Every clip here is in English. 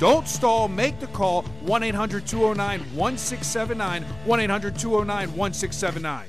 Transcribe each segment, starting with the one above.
Don't stall. Make the call 1 800 209 1679. 1 800 209 1679.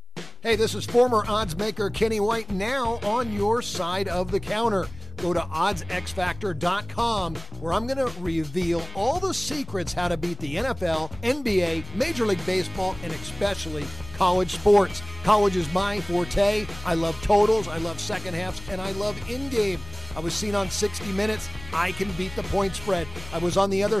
Hey, this is former odds maker Kenny White now on your side of the counter. Go to oddsxfactor.com where I'm going to reveal all the secrets how to beat the NFL, NBA, Major League Baseball, and especially college sports. College is my forte. I love totals, I love second halves, and I love in game. I was seen on 60 Minutes. I can beat the point spread. I was on the other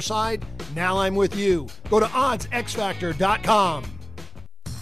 side. Now I'm with you. Go to oddsxfactor.com.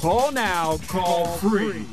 Call now. Call free.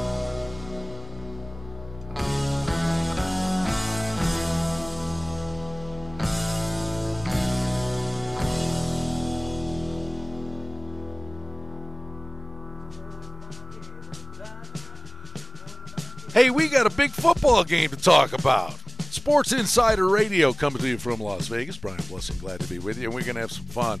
Hey, we got a big football game to talk about. Sports Insider Radio coming to you from Las Vegas. Brian Blessing, glad to be with you, and we're going to have some fun.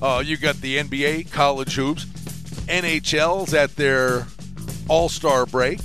Uh, you got the NBA, college hoops, NHL's at their All Star break,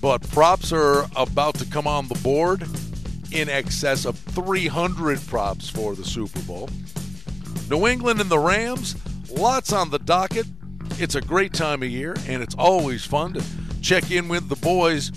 but props are about to come on the board in excess of 300 props for the Super Bowl. New England and the Rams, lots on the docket. It's a great time of year, and it's always fun to check in with the boys,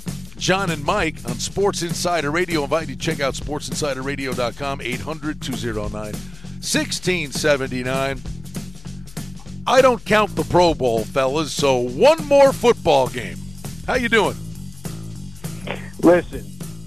John and Mike, on Sports Insider Radio. I invite you to check out sportsinsiderradio.com, 800 209 1679. I don't count the Pro Bowl, fellas, so one more football game. How you doing? Listen,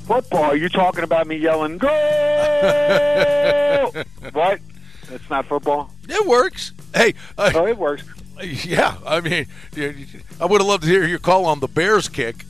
football, you talking about me yelling, go! what? That's not football? It works. Hey, uh, Oh, it works. yeah, I mean, I would have loved to hear your call on the Bears kick.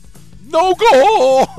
No goal.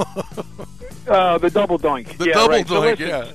Uh, the double doink. The yeah, double right. So doink, yeah.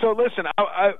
So listen, I, I,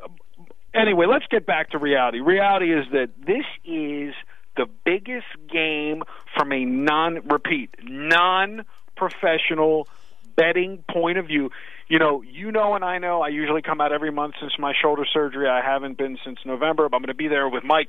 anyway, let's get back to reality. Reality is that this is the biggest game from a non-repeat, non-professional betting point of view. You know, you know, and I know. I usually come out every month since my shoulder surgery. I haven't been since November, but I'm going to be there with Mike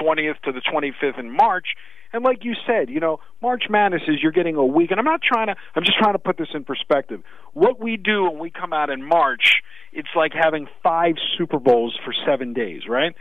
20th to the 25th in March. And like you said, you know, March Madness is you're getting a week, and I'm not trying to. I'm just trying to put this in perspective. What we do when we come out in March, it's like having five Super Bowls for seven days, right?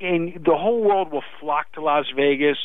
And the whole world will flock to Las Vegas,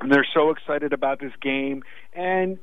and they're so excited about this game. And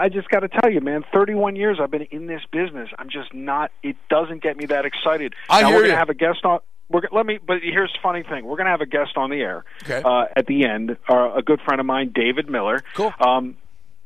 I just got to tell you, man, 31 years I've been in this business. I'm just not. It doesn't get me that excited. I now hear we're gonna you. have a guest on. We're, let me. But here's the funny thing: we're going to have a guest on the air Okay. uh, at the end. Uh, a good friend of mine, David Miller. Cool. Um,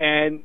and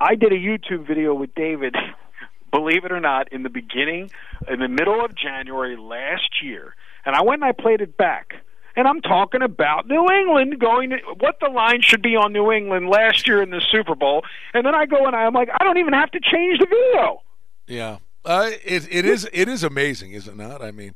I did a YouTube video with David. Believe it or not, in the beginning, in the middle of January last year, and I went and I played it back. And I'm talking about New England going to, what the line should be on New England last year in the Super Bowl. And then I go and I'm like, I don't even have to change the video. yeah, uh, it it is it is amazing, is it not? I mean,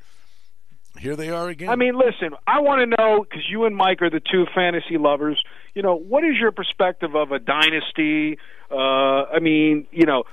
here they are again. I mean, listen, I want to know because you and Mike are the two fantasy lovers. You know, what is your perspective of a dynasty? Uh, I mean, you know,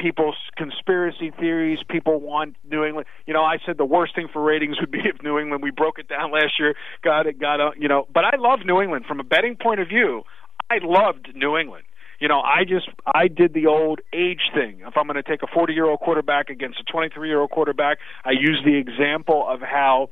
people's conspiracy theories. People want New England. You know, I said the worst thing for ratings would be if New England. We broke it down last year. Got it. Got it. You know, but I love New England from a betting point of view. I loved New England. You know, I just I did the old age thing. If I'm going to take a 40 year old quarterback against a 23 year old quarterback, I use the example of how.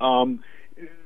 Um,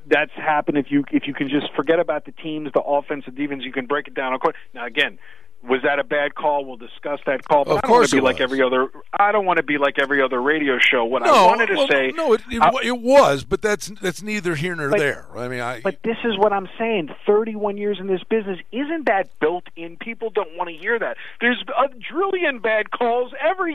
that's happened if you if you can just forget about the teams, the offense, the defense. You can break it down. Now, again, was that a bad call? We'll discuss that call. But of I don't want to be like every other. I don't want to be like every other radio show. What no, I wanted to well, say. no, it, it, I- it was, but that's that's neither here nor But- there. I mean, I But this is what I'm saying. 31 years in this business, isn't that built in? People don't want to hear that. There's a trillion bad calls every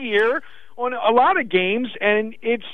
year on a lot of games, and it's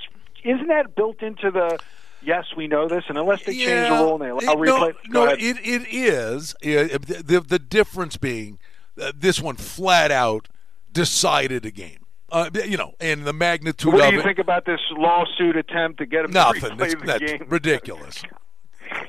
isn't that built into the? Yes, we know this, and unless they change the rule and they allow It- replay, no, no, it it is the, the the difference being uh, this one flat out decided a game. Uh, you know, and the magnitude what do you it. think about this lawsuit attempt to get him Nothing. to replay That's, the game? ridiculous.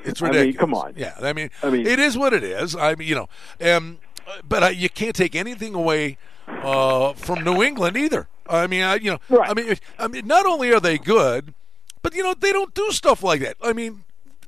It's I mean, ridiculous. come on. Yeah, I mean, I mean- it is what it is. I mean, you know, um, but uh, you can't take anything away uh, from New England either. I mean, I, you know, Right. I mean, I mean, not only are they good, but you know, they don't do stuff like that. I mean,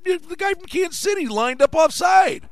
the guy from Kansas City lined up offside.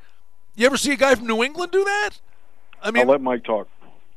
You ever see a guy from New England do that? I I'll let Mike talk.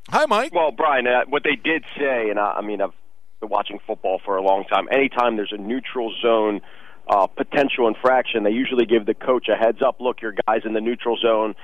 hi, Mike. Well, Brian, uh, what they did say, and I, I mean, I've been watching football for a long time. Anytime there's a neutral zone uh, potential infraction, they usually give the coach a heads up. Look, your guys in the neutral zone.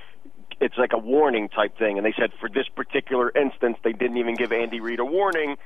It's like a warning type thing. And they said for this particular instance, they didn't even give Andy Reid a warning.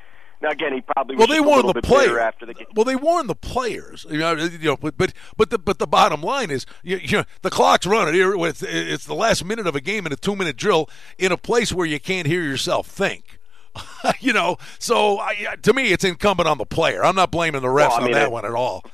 Now, again, he probably Well, they warned the players. after the game. Well, they warned the players. You know, you know, but but but the but the bottom line is, you, you know, the clock's running. Here, It's, it's the last minute of a game in a two minute drill in a place where you can't hear yourself think. you know, so I, to me, it's incumbent on the player. I'm not blaming the refs Well, I on that one at all.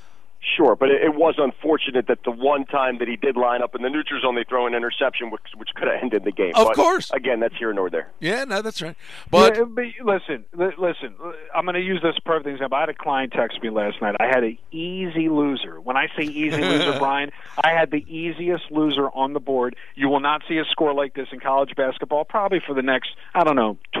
Sure, but it, it was unfortunate that the one time that he did line up in the neutral zone, they throw an interception, which, which could have ended the game. Of But, course. Again, that's here nor there. Yeah, no, that's right. But Yeah, but listen, li- listen. I'm going to use this perfect example. I had a client text me last night. I had an easy loser. When I say easy loser, Brian, I had the easiest loser on the board. You will not see a score like this in college basketball probably for the next I don't know t-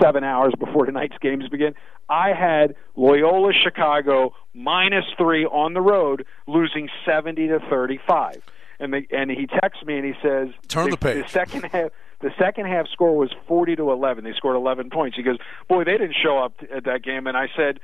seven hours before tonight's games begin. I had Loyola Chicago minus three on the road, losing seventy to thirty-five. And the, and he texts me and he says, Turn the page. The second half, the second half score was forty to eleven. They scored eleven points. He goes, boy, they didn't show up at that game. And I said,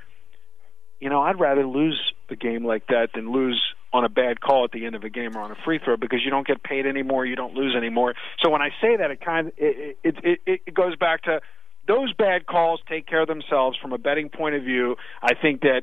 you know, I'd rather lose a game like that than lose on a bad call at the end of a game or on a free throw because you don't get paid anymore, you don't lose anymore. So when I say that, it kind of it it it, it goes back to those bad calls take care of themselves from a betting point of view. I think that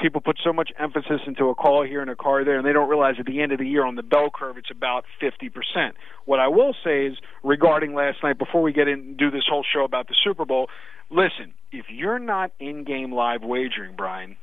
people put so much emphasis into a call here and a call there, and they don't realize at the end of the year on the bell curve it's about 50%. What I will say is regarding last night, before we get in and do this whole show about the Super Bowl, listen, if you're not in game live wagering, Brian,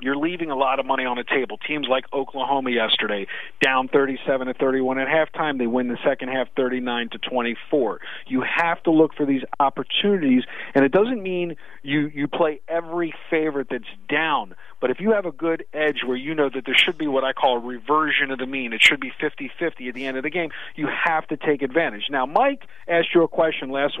you're leaving a lot of money on the table. Teams like Oklahoma yesterday, down 37 to 31 at halftime, they win the second half 39 to 24. You have to look for these opportunities, and it doesn't mean you you play every favorite that's down. But if you have a good edge where you know that there should be what I call a reversion of the mean, it should be 50-50 at the end of the game, you have to take advantage. Now, Mike asked you a question last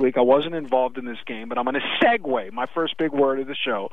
week. I wasn't involved in this game, but I'm going to segue my first big word of the show.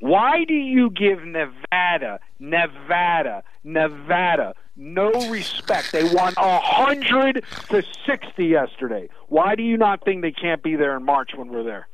Why do you give Nevada, Nevada, Nevada no respect? They won a hundred to sixty yesterday. Why do you not think they can't be there in March when we're there?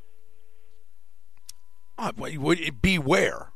Uh, wait, wait, beware.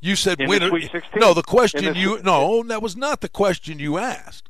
You said In the winner. Sweet 16? No, the question the you Sweet- no, that was not the question you asked.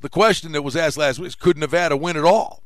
The question that was asked last week is could Nevada win at all?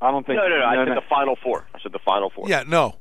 I don't think. No, no, no. I said the Final Four. I said the Final Four. Yeah, no,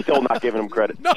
Still not giving them credit. no,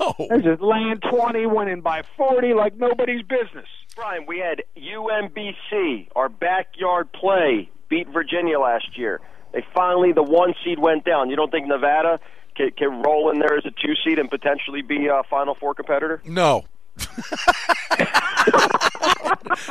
no. They're just laying twenty, winning by forty, like nobody's business. Brian, we had UMBC, our backyard play, beat Virginia last year. They finally, the one seed went down. You don't think Nevada can, can roll in there as a two seed and potentially be a Final Four competitor? No.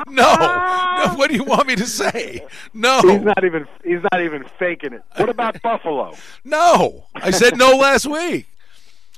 No. no. What do you want me to say? No. He's not even. He's not even faking it. What about Buffalo? No. I said no last week.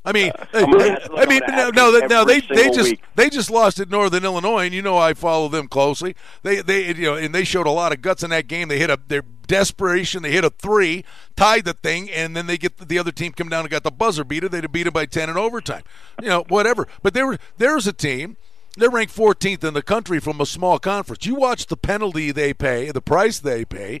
I mean, uh, gonna I, I mean, no, no, no, they they just week. they just lost at Northern Illinois, and you know I follow them closely. They they you know, and they showed a lot of guts in that game. They hit a their desperation, they hit a three, tied the thing, and then they get the other team come down and got the buzzer beater. They'd have beat it by ten in overtime. You know, whatever. But there, there's a team. They're ranked 14th in the country from a small conference. You watch the penalty they pay, the price they pay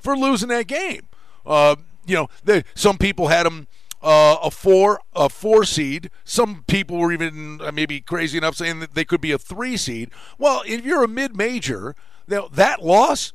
for losing that game. Uh, you know, they, some people had them uh, a four a four seed. Some people were even uh, maybe crazy enough saying that they could be a three seed. Well, if you're a mid major, that loss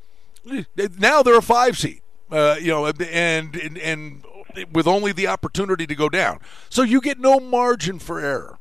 now they're a five seed. Uh, you know, and, and and with only the opportunity to go down, so you get no margin for error.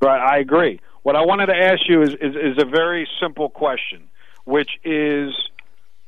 Right, I agree. What I wanted to ask you is, is, is a very simple question, which is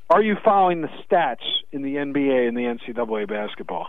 are you following the stats in the NBA and the NCAA basketball?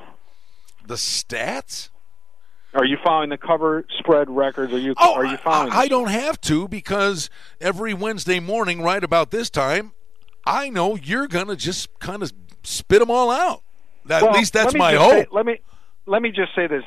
The stats? Are you following the cover spread records? Are you oh, are you following? I, I don't have to because every Wednesday morning, right about this time, I know you're gonna just kind of spit them all out. At well, least that's my hope. Say, let me let me just say this.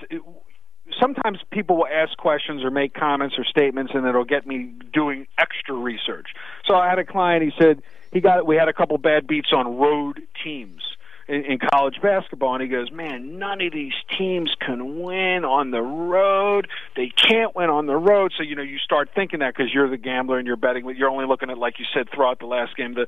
Sometimes people will ask questions or make comments or statements, and it'll get me doing extra research. So I had a client. He said he got we had a couple bad beats on road teams in, in college basketball, and he goes, "Man, none of these teams can win on the road. They can't win on the road." So you know, you start thinking that because you're the gambler and you're betting, you're only looking at like you said throughout the last game, the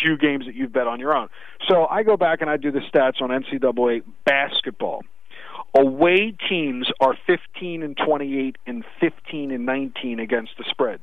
few games that you've bet on your own. So I go back and I do the stats on NCAA basketball. Away teams are 15 and 28 and 15 and 19 against the spread.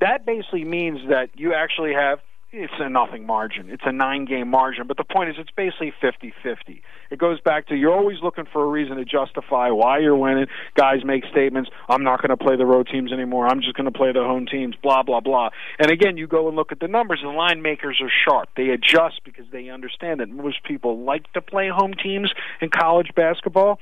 That basically means that you actually have it's a nothing margin. It's a nine game margin. But the point is, it's basically 50 50. It goes back to you're always looking for a reason to justify why you're winning. Guys make statements, I'm not going to play the road teams anymore. I'm just going to play the home teams, blah, blah, blah. And again, you go and look at the numbers. The line makers are sharp. They adjust because they understand that most people like to play home teams in college basketball.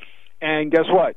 And guess what?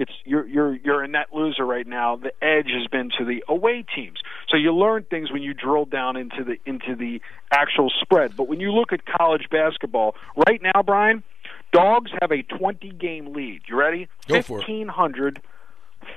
It's you're you're you're a net loser right now. The edge has been to the away teams. So you learn things when you drill down into the into the actual spread. But when you look at college basketball right now, Brian, dogs have a 20 game lead. You ready? Go for 1500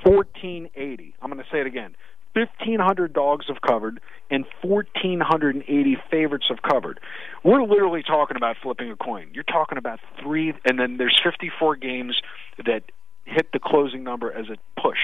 1480. I'm going to say it again. 1,500 dogs have covered and 1,480 favorites have covered. We're literally talking about flipping a coin. You're talking about three, and then there's 54 games that hit the closing number as a push.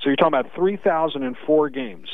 So you're talking about 3,004 games,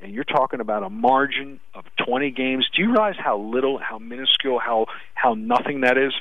and you're talking about a margin of 20 games. Do you realize how little, how minuscule, how how nothing that is?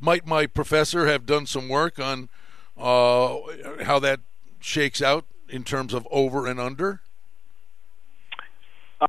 Might my professor have done some work on uh, how that shakes out in terms of over and under?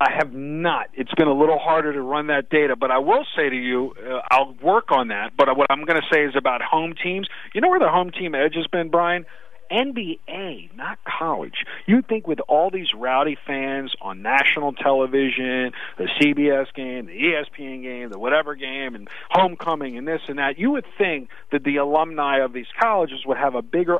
I have not. It's been a little harder to run that data, but I will say to you, uh, I'll work on that. But what I'm going to say is about home teams. You know where the home team edge has been, Brian? NBA, not college. You'd think with all these rowdy fans on national television, the CBS game, the ESPN game, the whatever game, and homecoming and this and that, you would think that the alumni of these colleges would have a bigger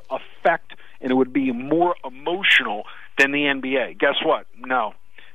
effect and it would be more emotional than the NBA. Guess what? No,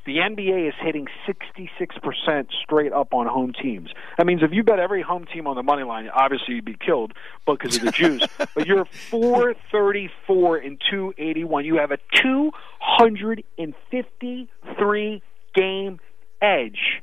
the NBA is hitting 66% straight up on home teams. That means if you bet every home team on the money line, obviously you'd be killed because of the juice. but you're 434 and 281. You have a 253 game edge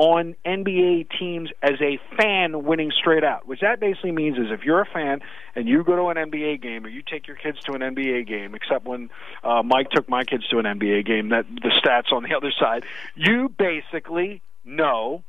on NBA teams as a fan winning straight out. Which that basically means is if you're a fan and you go to an NBA game or you take your kids to an NBA game, except when uh, Mike took my kids to an NBA game, that the stats on the other side, you basically know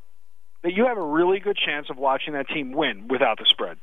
that you have a really good chance of watching that team win without the spread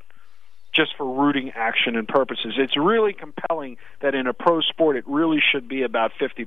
just for rooting action and purposes. It's really compelling that in a pro sport it really should be about 50%.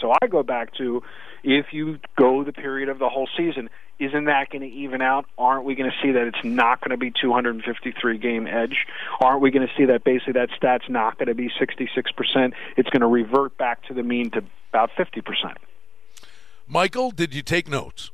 So I go back to if you go the period of the whole season, isn't that going to even out? Aren't we going to see that it's not going to be 253 game edge? Aren't we going to see that basically that stat's not going to be 66%? It's going to revert back to the mean to about 50%. Michael, did you take notes?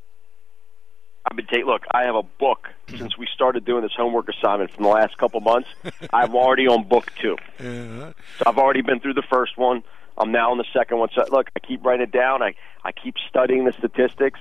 I've been take look. I have a book since we started doing this homework assignment from the last couple months. I'm already on book two, yeah. so I've already been through the first one. I'm now in the second one. So look, I keep writing it down. I I keep studying the statistics,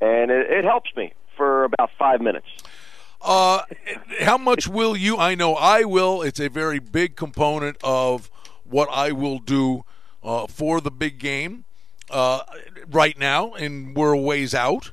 and it, it helps me for about five minutes. Uh, how much will you? I know I will. It's a very big component of what I will do uh, for the big game uh, right now, and we're ways out.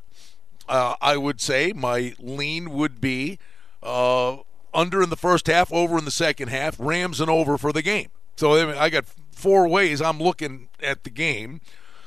uh, I would say my lean would be uh, under in the first half, over in the second half, Rams and over for the game. So I got four ways I'm looking at the game.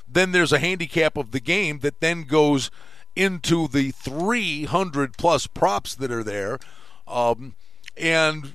Then there's a handicap of the game that then goes into the 300 plus props that are there. Um, and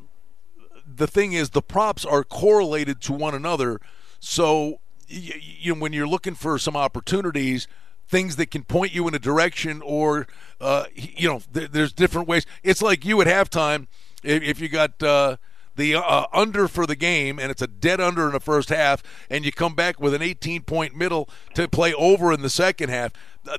the thing is, the props are correlated to one another. So, you, you know, when you're looking for some opportunities, things that can point you in a direction, or uh, you know, th- there's different ways. It's like you at halftime if, if you got. Uh, the uh, under for the game, and it's a dead under in the first half, and you come back with an 18 point middle to play over in the second half.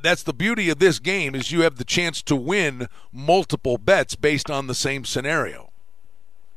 That's the beauty of this game is you have the chance to win multiple bets based on the same scenario.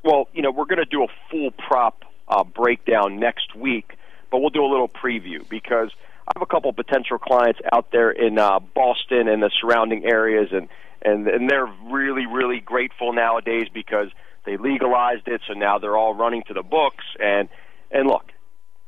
Well, you know, we're going to do a full prop uh, breakdown next week, but we'll do a little preview because I have a couple potential clients out there in uh, Boston and the surrounding areas, and and and they're really really grateful nowadays because they legalized it, so now they're all running to the books. And and look,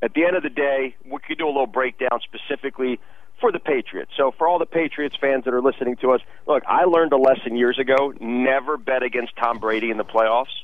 at the end of the day, we could do a little breakdown specifically for the Patriots. So for all the Patriots fans that are listening to us, look, I learned a lesson years ago: never bet against Tom Brady in the playoffs.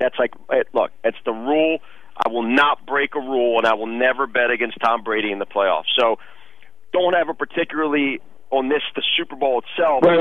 That's like, look, it's the rule. I will not break a rule, and I will never bet against Tom Brady in the playoffs. So don't have a particularly on this, the Super Bowl itself. Wait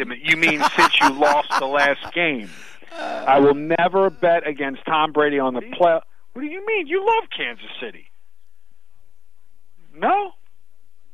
a minute. You mean since you lost the last game? I will never bet against Tom Brady on the play. What do you mean? You love Kansas City. No?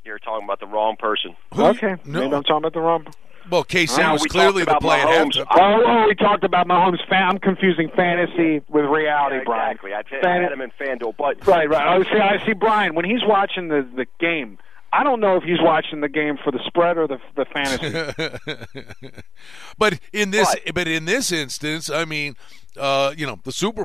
You're talking about the wrong person. Okay. No. Maybe I'm talking about the wrong well, KC was clearly the play at Oh, oh, we talked about Mahomes. Fan- I'm confusing fantasy with reality, yeah, Brian. Exactly. I, t- Fan- I had him in FanDuel, but right, right. I see. I see Brian when he's watching the the game. I don't know if he's watching the game for the spread or the the fantasy. but in this, but, but in this instance, I mean, uh, you know, the Super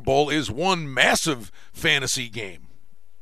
Bowl is one massive fantasy game.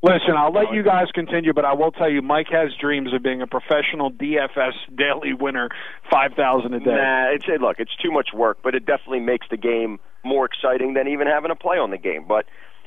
Listen, I'll let you guys continue, but I will tell you, Mike has dreams of being a professional DFS daily winner, five thousand a day. Nah, it's look, it's too much work, but it definitely makes the game more exciting than even having a play on the game. But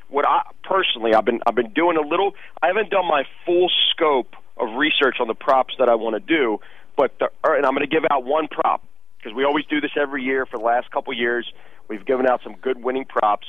what I personally, I've been I've been doing a little. I haven't done my full scope of research on the props that I want to do, but the, er, and I'm going to give out one prop because we always do this every year for the last couple years. We've given out some good winning props.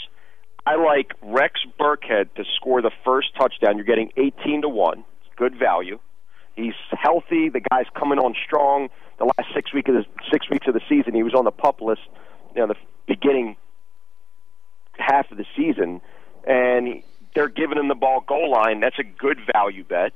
I like Rex Burkhead to score the first touchdown. You're getting 18 to 1. Good value. He's healthy. The guy's coming on strong. The last six weeks of the six weeks of the season, he was on the pup list. You know, the beginning half of the season, and they're giving him the ball goal line. That's a good value bet.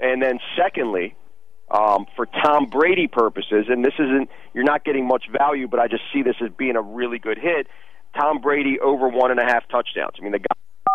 And then, secondly, um, for Tom Brady purposes, and this isn't you're not getting much value, but I just see this as being a really good hit. Tom Brady over one and a half touchdowns. I mean, the guy,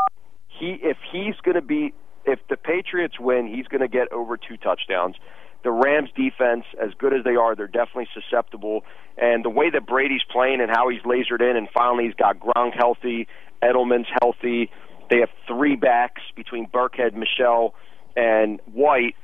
he if he's going to be if the Patriots win, he's going to get over two touchdowns. The Rams defense, as good as they are, they're definitely susceptible. And the way that Brady's playing and how he's lasered in, and finally he's got Gronk healthy, Edelman's healthy. They have three backs between Burkhead, Michel, and White,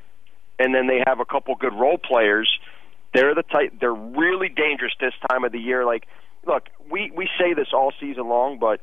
and then they have a couple good role players. They're the type. They're really dangerous this time of the year. Like look, we we say this all season long, but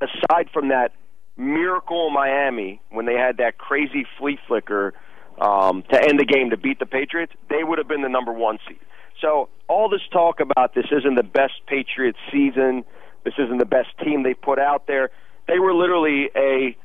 aside from that miracle in Miami when they had that crazy flea flicker um, to end the game to beat the Patriots, they would have been the number one seed. So all this talk about this isn't the best Patriots season, this isn't the best team they put out there. They were literally a,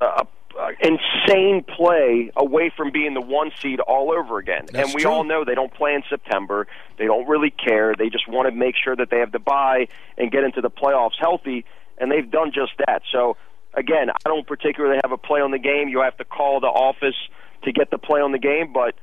a uh, insane play away from being the one seed all over again. That's and we true. all know they don't play in September. They don't really care. They just want to make sure that they have the bye and get into the playoffs healthy, and they've done just that. So again, I don't particularly have a play on the game. You have to call the office to get the play on the game, but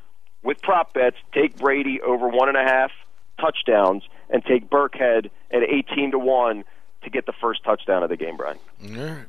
with prop bets, take Brady over one and a half touchdowns and take Burkhead at eighteen to one to get the first touchdown of the game, Brian. All right.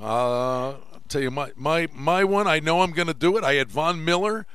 Uh, tell you my my my one. I know I'm going to do it. I had Von Miller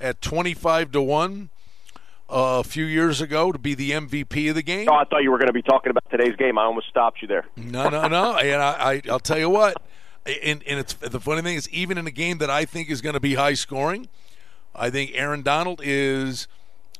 at 25 to one uh, a few years ago to be the MVP of the game. Oh, I thought you were going to be talking about today's game. I almost stopped you there. No, no, no. and I, I, I'll tell you what. And, and it's the funny thing is, even in a game that I think is going to be high scoring, I think Aaron Donald is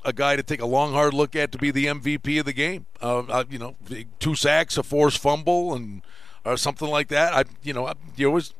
a guy to take a long, hard look at to be the MVP of the game. Uh, uh, you know, two sacks, a forced fumble, and or something like that. I, you know, you always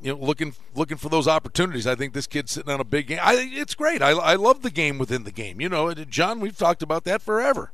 you know, looking looking for those opportunities. I think this kid's sitting on a big game. I it's great. I, I love the game within the game. You know, John, we've talked about that forever.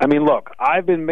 I mean, look, I've been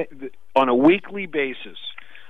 on a weekly basis.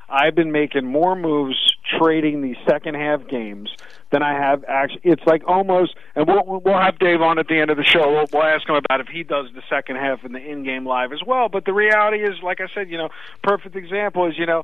I've been making more moves trading these second half games than I have actually. It's like almost, and we'll we'll have Dave on at the end of the show. We'll, we'll ask him about if he does the second half in the in-game live as well. But the reality is, like I said, you know, perfect example is, you know,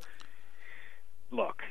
look,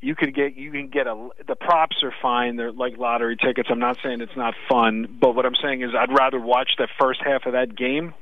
you could get you can get a the props are fine they're like lottery tickets i'm not saying it's not fun but what i'm saying is i'd rather watch the first half of that game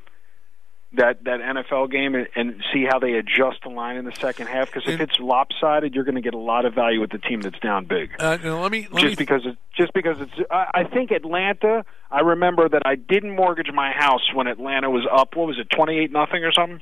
that that NFL game and, and see how they adjust the line in the second half because if it's lopsided you're going to get a lot of value with the team that's down big uh, let me let just me... because it, just because it's I, I think Atlanta I remember that I didn't mortgage my house when Atlanta was up what was it 28 nothing or something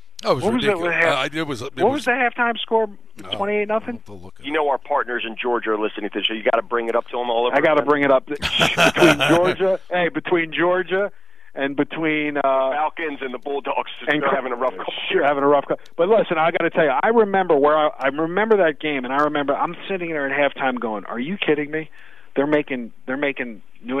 Oh, it was what ridiculous. Was it, half, uh, it was, it what was, was the halftime score? Twenty-eight oh, nothing. You know our partners in Georgia are listening to this, so you got to bring it up to them all over. I got to bring it up between Georgia. Hey, between Georgia and between uh, Falcons and the Bulldogs, and they're having a rough. Sure, having a rough. But listen, I got to tell you, I remember where I, I remember that game, and I remember I'm sitting there at halftime going, "Are you kidding me? They're making they're making New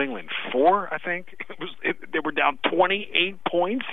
England four. I think it was it, they were down 28 points.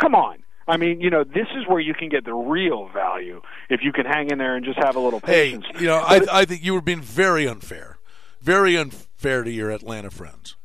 Come on." I mean, you know, this is where you can get the real value if you can hang in there and just have a little patience. Hey, you know, I, I think you were being very unfair, very unfair to your Atlanta friends.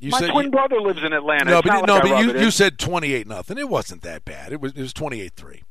You My said twin you, brother lives in Atlanta. No, it's but, like no, I but you, you said twenty eight nothing. It wasn't that bad. It was it was twenty eight three.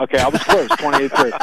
Okay, I was close, twenty eight three.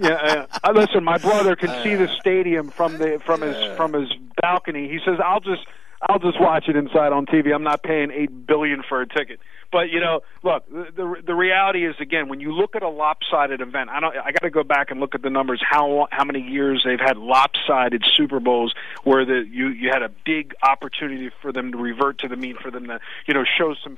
Yeah, uh, listen, my brother can see the stadium from the from his from his balcony. He says, "I'll just I'll just watch it inside on TV. I'm not paying eight billion for a ticket." But you know, look, the, the reality is again when you look at a lopsided event, I don't. I got to go back and look at the numbers. How how many years they've had lopsided Super Bowls where the you you had a big opportunity for them to revert to the mean, for them to you know show some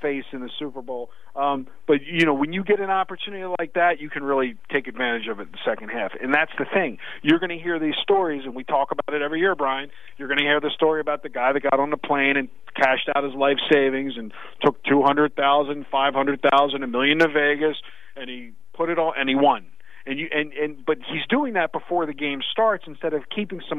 face in the Super Bowl. Um, but you know, when you get an opportunity like that, you can really take advantage of it in the second half. And that's the thing. You're going to hear these stories, and we talk about it every year, Brian. You're going to hear the story about the guy that got on the plane and cashed out his life savings and took two hundred thousand, five hundred thousand, a million to Vegas, and he put it all and he won. And you and and but he's doing that before the game starts instead of keeping some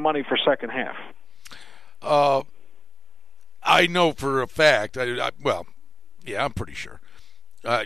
money for second half. Uh, I know for a fact. I, I well, yeah, I'm pretty sure uh,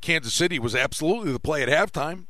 Kansas City was absolutely the play at halftime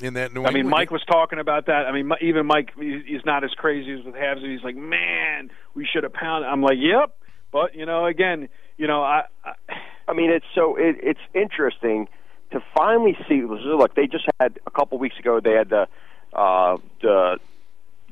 in that New England. I mean, Mike was talking about that. I mean, even Mike is not as crazy as with halves. He's like, man, we should have pounded. I'm like, yep. But you know, again, you know, I. I, I mean, it's so it, it's interesting to finally see. Look, they just had a couple weeks ago. They had the uh, the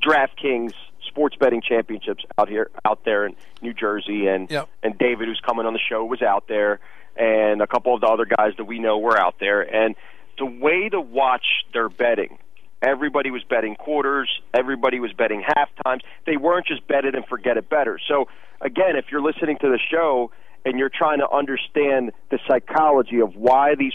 DraftKings sports betting championships out here, out there in New Jersey, and yep. and David, who's coming on the show, was out there and a couple of the other guys that we know were out there. And the way to watch their betting, everybody was betting quarters, everybody was betting half times. They weren't just bet it and forget it better. So, again, if you're listening to the show and you're trying to understand the psychology of why these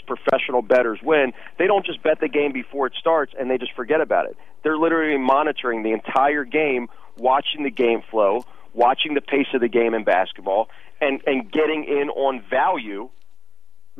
professional bettors win, they don't just bet the game before it starts and they just forget about it. They're literally monitoring the entire game, watching the game flow, watching the pace of the game in basketball, and and getting in on value.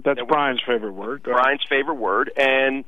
That's Brian's favorite word. Brian's favorite word, and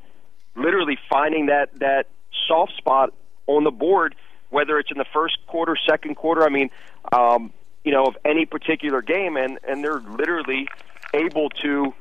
literally finding that that soft spot on the board, whether it's in the first quarter, second quarter. I mean, um, you know, of any particular game, and and they're literally able to,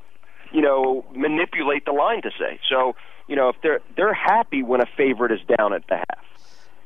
you know, manipulate the line to say. So, you know, if they're they're happy when a favorite is down at the half,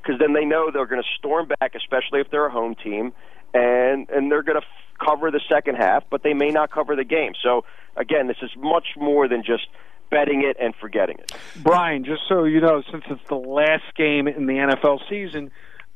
because then they know they're going to storm back, especially if they're a home team, and and they're going to cover the second half, but they may not cover the game. So again, this is much more than just betting it and forgetting it. Brian, just so you know, since it's the last game in the NFL season,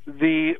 the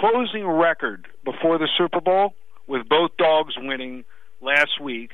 closing record before the Super Bowl with both dogs winning last week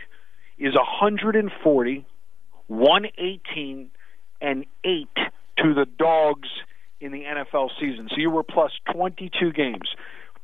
is 140, 118, and 8 to the dogs in the NFL season. So you were plus 22 games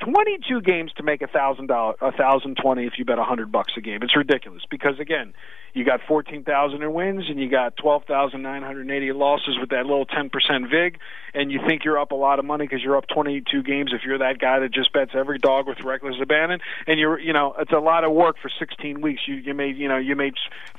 22 games to make a thousand dollar, a thousand twenty if you bet a hundred bucks a game. It's ridiculous because again, you got 14,000 in wins and you got 12,980 losses with that little 10% vig, and you think you're up a lot of money because you're up 22 games if you're that guy that just bets every dog with reckless abandon, and you're, you know, it's a lot of work for 16 weeks. You you made, you know, you made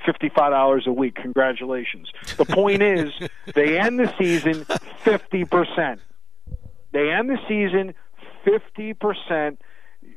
55 dollars a week. Congratulations. The point is, they end the season 50%. They end the season 50%.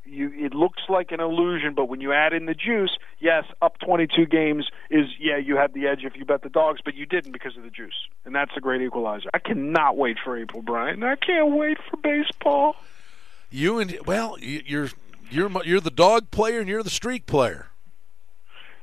You, it looks like an illusion, but when you add in the juice, yes, up 22 games is yeah, you have the edge if you bet the dogs, but you didn't because of the juice, and that's a great equalizer. I cannot wait for April, Brian. I can't wait for baseball. You and well, you're you're you're the dog player and you're the streak player.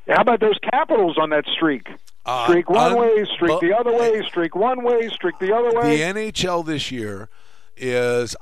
How about those Capitals on that streak? Uh, streak one un- way, streak bu- the other way, streak one way, streak the other way. The NHL this year is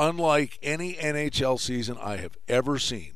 unlike any NHL season I have ever seen.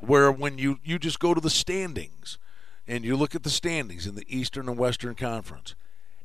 Where when you, you just go to the standings and you look at the standings in the Eastern and Western Conference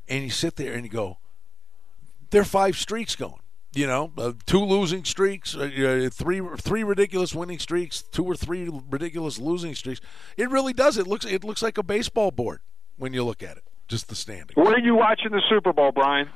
and you sit there and you go, there are five streaks going. You know, uh, two losing streaks, uh, three three ridiculous winning streaks, two or three ridiculous losing streaks. It really does. It looks it looks like a baseball board when you look at it. Just the standings. Where are you watching the Super Bowl, Brian?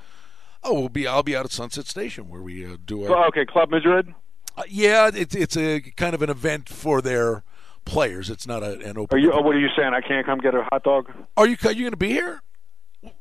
Oh, we'll be. I'll be out at Sunset Station where we uh, do our. Oh, okay, Club Madrid. Uh, yeah, it's it's a kind of an event for their players. It's not a, an open. Are you? oh, What are you saying? I can't come get a hot dog? Are you? You going to be here?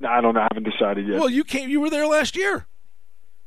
No, I don't know. I haven't decided yet. Well, you came. You were there last year.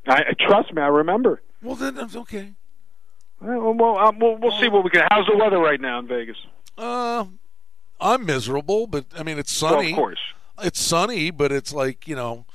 I, trust me, I remember. Well, then that's okay. Well, well, um, we'll, we'll see what we can. How's the weather right now in Vegas? Uh, I'm miserable, but I mean it's Well, sunny. of course. It's sunny, but it's like you know,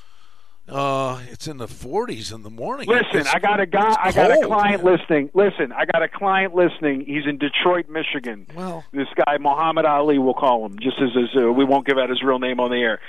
uh, it's in the 40s in the morning. Listen, It's- I got a guy. I got a client man. listening. Listen, I got a client listening. He's in Detroit, Michigan. Well- this guy Muhammad Ali, we'll call him, just as, as uh, we won't give out his real name on the air.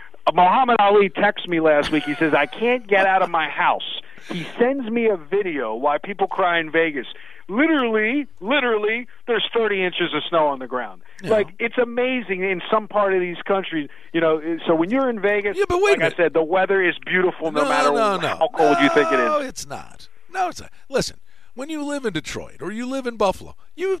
Uh, Muhammad Ali texted me last week. He says I can't get out of my house. He sends me a video why people cry in Vegas. Literally, literally, there's 30 inches of snow on the ground. Like it's amazing in some part of these countries. You know, so when you're in Vegas, Yeah, but wait like I said, the weather is beautiful no, no, matter no, no. how cold you think it No, it's not. No, it's not. Listen, when you live in Detroit or you live in Buffalo, you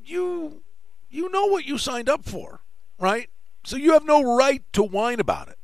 you you know what you signed up for, right? So you have no right to whine about it.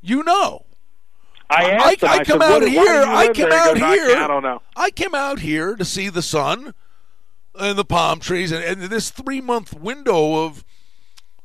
You know. I I, asked him. I I come said, out "What- here. I came there?" He out goes, here. I don't know. I came out here to see the sun and the palm trees and, and this three month window of,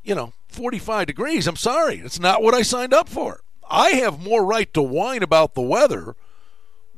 you know, 45 degrees. I'm sorry. It's not what I signed up for. I have more right to whine about the weather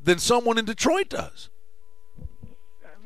than someone in Detroit does.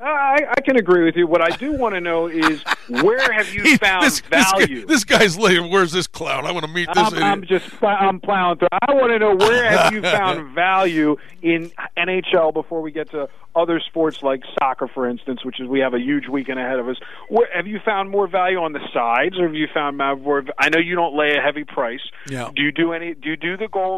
I, I can agree with you. What I do want to know is where have you He- found this, this guy- value? This, guy's laying. Where's this clown? I want to meet this I'm, idiot. I'm just I'm plowing through. I want to know where have you found value in NHL before we get to other sports like soccer, for instance, which is we have a huge weekend ahead of us. Where, have you found more value on the sides, or have you found more? I know you don't lay a heavy price. Yeah. Do you do any? Do you do the goal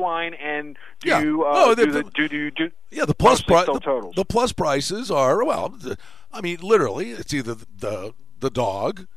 line and do Yeah. you uh, No, do, the- the, do do do? Yeah, the plus the, the plus prices are well. the- I mean, literally, it's either the the dog,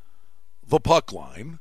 the puck line,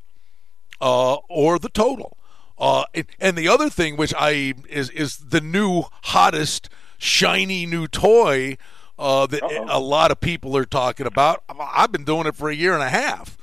uh, or the total. Uh, and, and the other thing, which I is is the new hottest shiny new toy uh, that a lot of people are talking about. I've been doing it for a year and a half.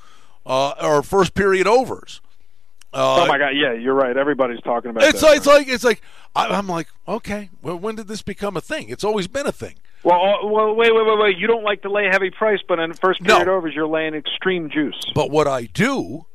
Uh, or first period overs. Uh, oh my God! Yeah, you're right. Everybody's talking about it's that. like, it's like it's like I, I'm like okay. Well, when did this become a thing? It's always been a thing. Well, uh, well, wait, wait, wait, wait. You don't like to lay heavy price, but in the first No. period overs, you're laying extreme juice. But what I do,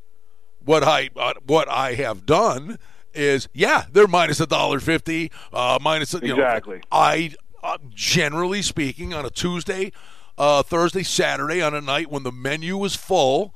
what I uh, what I have done is, yeah, they're minus a dollar fifty, uh, minus you know, Exactly. I uh, generally speaking on a Tuesday, uh, Thursday, Saturday on a night when the menu is full,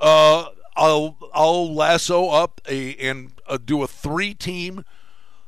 uh, I'll I'll lasso up a and uh, do a three team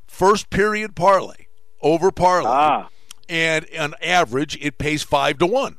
first period parlay over parlay, Ah. and on average it pays five to one.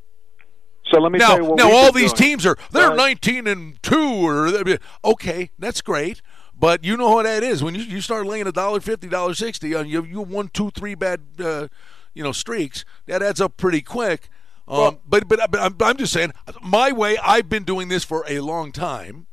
So let me Now, tell you what now all these doing. teams are they're Right. 19 and 2 or okay, that's great. But you know what that is when you, you start laying a dollar fifty, dollar sixty on you you one, two, three bad uh, you know streaks that adds up pretty quick. Um, but but but I'm, I'm just saying my way. I've been doing this for a long time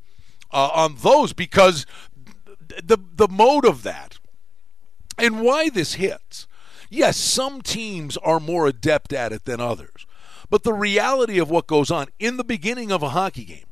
uh, on those because the the mode of that and why this hits. Yes, some teams are more adept at it than others. But the reality of what goes on in the beginning of a hockey game,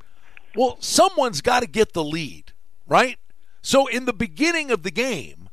well, someone's got to get the lead, right? So in the beginning of the game,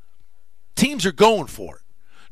teams are going for it.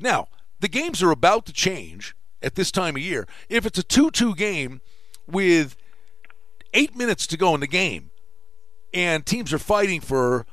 Now, the games are about to change at this time of year. If it's a 2 2 game with eight minutes to go in the game and teams are fighting for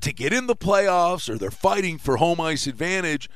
to get in the playoffs or they're fighting for home ice advantage,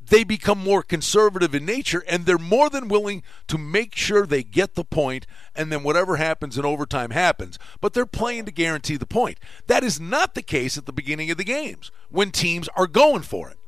they become more conservative in nature and they're more than willing to make sure they get the point and then whatever happens in overtime happens. But they're playing to guarantee the point. That is not the case at the beginning of the games when teams are going for it.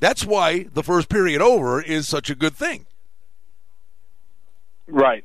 That's why the first period over is such a good thing. Right.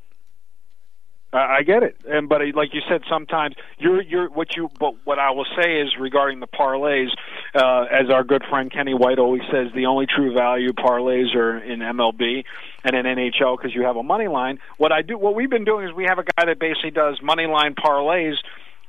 I get it, and but like you said, sometimes you're you're what you. But what I will say is regarding the parlays, uh, as our good friend Kenny White always says, the only true value parlays are in MLB and in NHL because you have a money line. What I do, what we've been doing is we have a guy that basically does money line parlays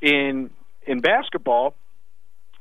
in in basketball,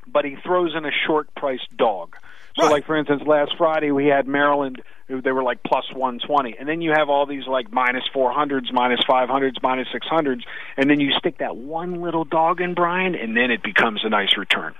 but he throws in a short price dog. So, right. like for instance, last Friday we had Maryland. They were like plus one twenty, and then you have all these like minus four hundreds, minus five hundreds, minus six hundreds, and then you stick that one little dog in Brian, and then it becomes a nice return.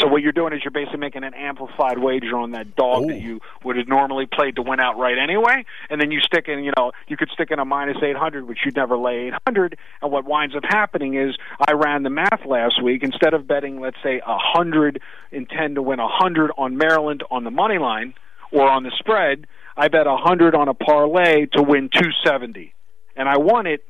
So what you're doing is you're basically making an amplified wager on that dog Ooh. that you would have normally played to win outright anyway, and then you stick in, you know, you could stick in a minus 800, which you'd never lay 800. And what winds up happening is I ran the math last week. Instead of betting, let's say, a hundred intend to win a hundred on Maryland on the money line or on the spread, I bet a hundred on a parlay to win 270, and I won it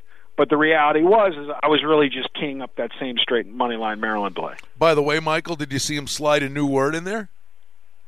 but the reality was, is I was really just keying up that same straight money line Maryland play. By the way, Michael, did you see him slide a new word in there?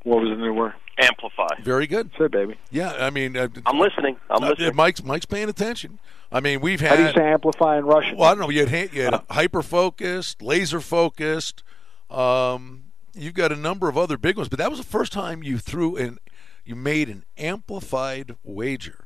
What was the new word? Amplify. Very good. Say, baby. Yeah, I mean, uh, I'm listening. I'm uh, listening. Mike's Mike's paying attention. I mean, we've had. How do you say amplify in Russian? Well, I don't know. You had, you had uh, hyper focused, laser focused. Um, you've got a number of other big ones, but that was the first time you threw and you made an amplified wager.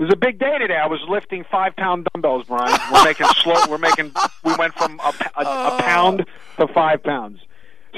It was a big day today. I was lifting five pound dumbbells, Brian. We're making slow. We're making. We went from a, a, a pound to five pounds.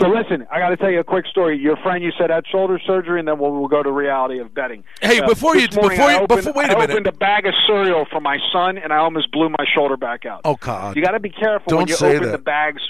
So listen, I got to tell you a quick story. Your friend, you said had shoulder surgery, and then we'll, we'll go to reality of betting. Hey, uh, before you, before you, opened, before, wait a minute. I opened a bag of cereal for my son, and I almost blew my shoulder back out. Oh God! You got to be careful Don't when you say open that. the bags.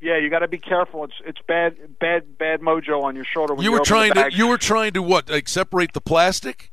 Yeah, you got to be careful. It's it's bad bad bad mojo on your shoulder. When you, you were trying to you were trying to what? Like separate the plastic?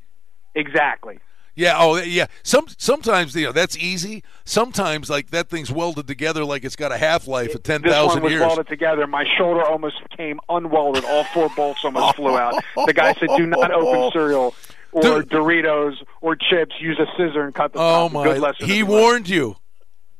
Exactly. Yeah. Oh, yeah. Some sometimes you know that's easy. Sometimes like that thing's welded together like it's got a half life of ten thousand years. This one was welded together. My shoulder almost came unwelded. All four bolts almost flew out. The guy said, "Do not open cereal." Or Dude. Doritos or chips. Use a scissor and cut the oh top. my! Good lesson he warned you.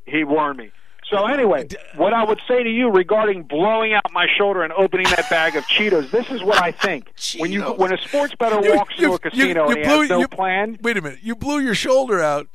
He warned me. So anyway, what I would say to you regarding blowing out my shoulder and opening that bag of Cheetos, this is what I think. when you when a sports bettor walks you- into a casino you and he has no you- plan, Wait a minute! You blew your shoulder out,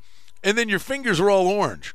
and then your fingers are all orange.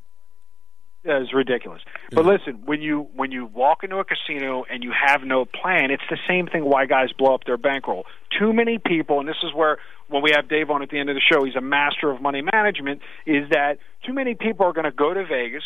Yeah, it's ridiculous. But listen, when you when you walk into a casino and you have no plan, it's the same thing why guys blow up their bankroll. Too many people, and this is where when we have Dave on at the end of the show, he's a master of money management. Is that too many people are going to go to Vegas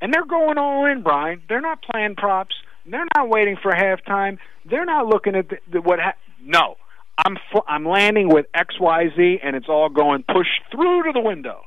and they're going all in, Brian. They're not playing props. They're not waiting for halftime. They're not looking at the, the, what. Ha- no, I'm fl- I'm landing with X Y Z, and it's all going push through to the window.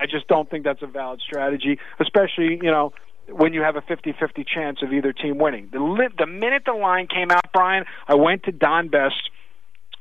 I just don't think that's a valid strategy, especially you know when you have a 50-50 chance of either team winning. The li- the minute the line came out, Brian, I went to Don Best,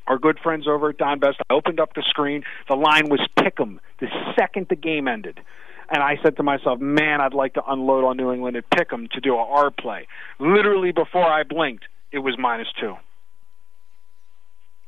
our good friends over at Don Best. I opened up the screen. The line was pick'em the second the game ended. And I said to myself, man, I'd like to unload on New England and pick them to do a R play. Literally before I blinked, it was minus two.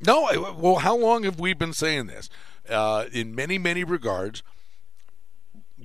No, well, how long have we been saying this? Uh, in many, many regards,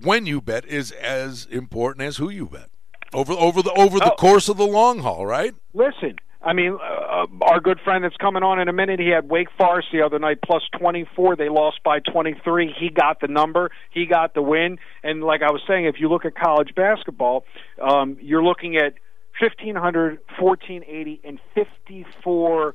when you bet is as important as who you bet over over the over the Oh. course of the long haul, right? Listen, I mean, uh, our good friend that's coming on in a minute, he had Wake Forest the other night plus 24. They lost by 23. He got the number. He got the win. And like I was saying, if you look at college basketball, um, you're looking at 1500, 1480, and 54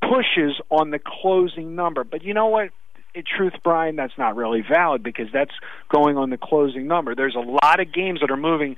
pushes on the closing number. But you know what? In truth, Brian, that's not really valid because that's going on the closing number. There's a lot of games that are moving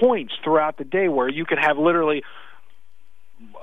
points throughout the day where you could have literally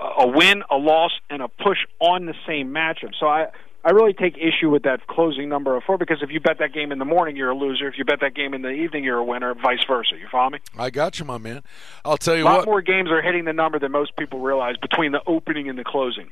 a win, a loss, and a push on the same matchup. So I, I really take issue with that closing number of four because if you bet that game in the morning, you're a loser. If you bet that game in the evening, you're a winner. Vice versa. You follow me? I got you, my man. I'll tell you a lot what. more games are hitting the number than most people realize between the opening and the closing.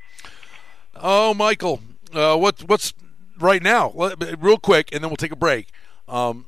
Oh, Michael, uh, what what's right now? Real quick, and then we'll take a break. Um,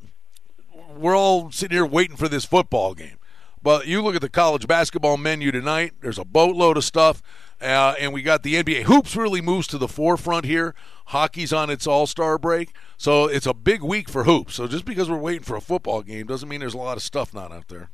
we're all sitting here waiting for this football game. But you look at the college basketball menu tonight. There's a boatload of stuff, uh, and we got the NBA hoops really moves to the forefront here. Hockey's on its All Star break, so it's a big week for hoops. So just because we're waiting for a football game doesn't mean there's a lot of stuff not out there.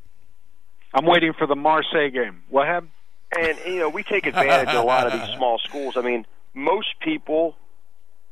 I'm waiting for the Marseille game. What happened? And you know we take advantage of a lot of these small schools. I mean, most people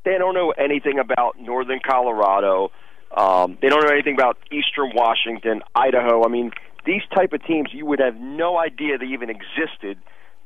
they don't know anything about Northern Colorado. Um, they don't know anything about Eastern Washington, Idaho. I mean, these type of teams you would have no idea they even existed.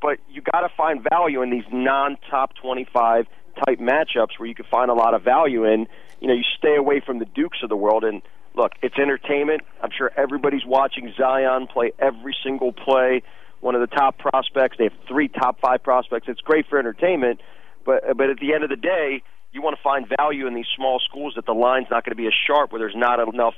But you got to find value in these non-top 25 type matchups where you can find a lot of value in. You know, you stay away from the Dukes of the world. And look, it's entertainment. I'm sure everybody's watching Zion play every single play. One of the top prospects. They have three top five prospects. It's great for entertainment. But but at the end of the day, you want to find value in these small schools that the line's not going to be as sharp, where there's not enough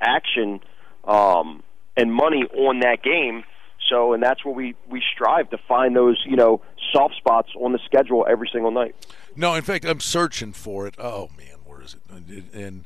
action um, and money on that game. So, and that's where we we strive to find those you know soft spots on the schedule every single night. No, in fact, I'm searching for it. Oh man, where is it? And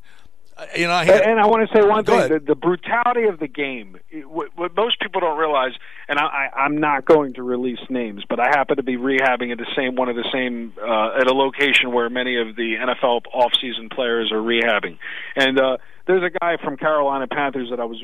you know, I had, and I want to say one thing: the, the, brutality of the game. What, what, most people don't realize, and I, I, I'm not going to release names, but I happen to be rehabbing at the same one of the same uh, at a location where many of the NFL off-season players are rehabbing, and. uh there's a guy from Carolina Panthers that I was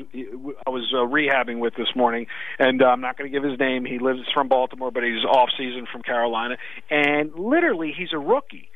I was uh, rehabbing with this morning, and uh, I'm not going to give his name. He lives from Baltimore, but he's off season from Carolina, and literally he's a rookie.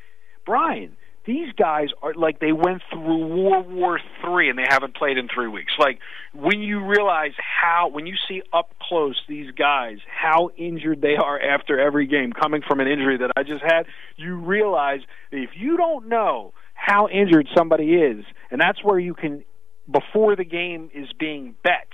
Brian, these guys are like they went through World War Three and they haven't played in three weeks. Like when you realize how, when you see up close these guys, how injured they are after every game, coming from an injury that I just had, you realize if you don't know how injured somebody is, and that's where you can, before the game is being bet,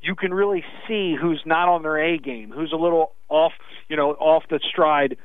you can really see who's not on their A game, who's a little off, you know, off the stride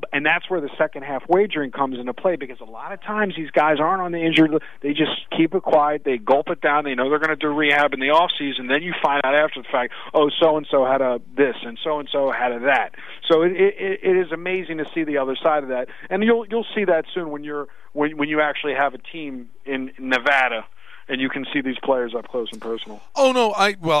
and that's where the second half wagering comes into play because a lot of times these guys aren't on the injured list. they just keep it quiet they gulp it down they know they're going to do rehab in the off season then you find out after the fact oh so and so had a this and so and so had a that. So it, it it is amazing to see the other side of that. And you'll you'll see that soon when you're when when you actually have a team in Nevada and you can see these players up close and personal. Oh no i well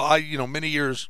i you know many years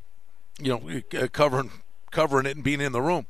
you know covering covering it and being in the room.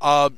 Uh,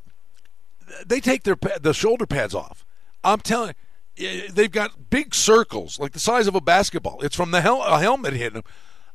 they take their the shoulder pads off. I'm telling you, they've got big circles like the size of a basketball. It's from the hel- a helmet hitting them,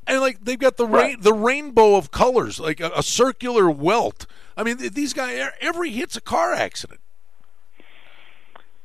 and like they've got the right. the rainbow of colors, like a, a circular welt. I mean, these guys every hit's a car accident.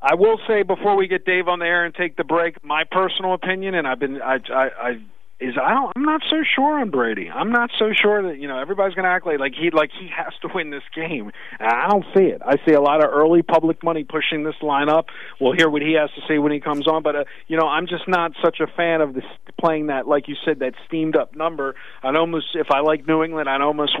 I will say before we get Dave on the air and take the break, my personal opinion, and I've been I I, I is I don't I'm not so sure on Brady. I'm not so sure that you know everybody's going to act like like he like he has to win this game. I don't see it. I see a lot of early public money pushing this line up. We'll hear what he has to say when he comes on, but uh, you know I'm just not such a fan of this playing that like you said that steamed up number. I'd almost if I like New England, I'd almost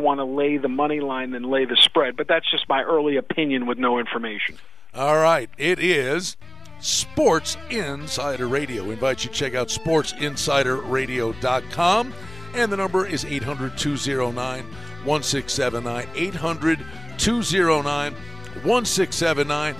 want to lay the money line than lay the spread. But that's just my early opinion with no information. All right, it is Sports Insider Radio. We invite you to check out sportsinsiderradio.com. And the number is 800 209 1679. 800 209 1679.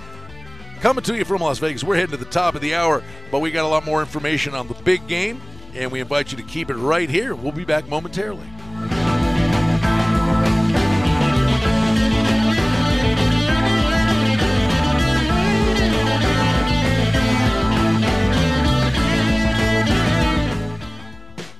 Coming to you from Las Vegas. We're heading to the top of the hour, but we got a lot more information on the big game, and we invite you to keep it right here. We'll be back momentarily.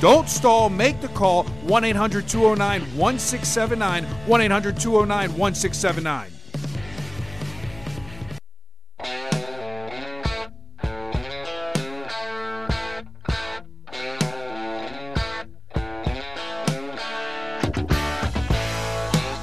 Don't stall. Make the call 1 800 209 1679. 1 800 209 1679.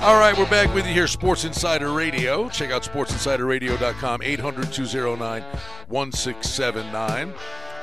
All right, we're back with you here, Sports Insider Radio. Check out sportsinsiderradio.com, 800 209 1679.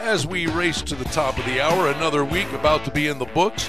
As we race to the top of the hour, another week about to be in the books.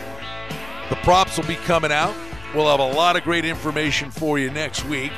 The props will be coming out. We'll have a lot of great information for you next week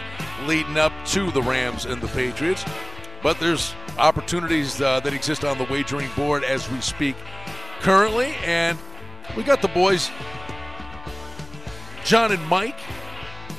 leading up to the Rams and the Patriots. But there's opportunities uh, that exist on the wagering board as we speak currently. And we got the boys, John and Mike,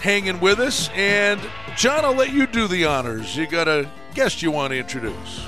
hanging with us. And John, I'll let you do the honors. You got a guest you want to introduce.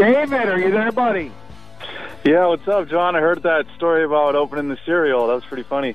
David, are you there, buddy? Yeah, what's up, John? I heard that story about opening the cereal. That was pretty funny.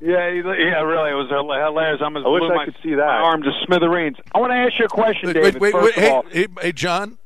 Yeah, yeah, really, it was hilarious. I'm I wish I my, could see that. my arm to smithereens. I want to ask you a question, Wait, David. wait, wait, first wait, of all, hey, hey, hey, John.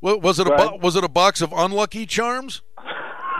Wa- Was it a bo- was it a box of unlucky charms?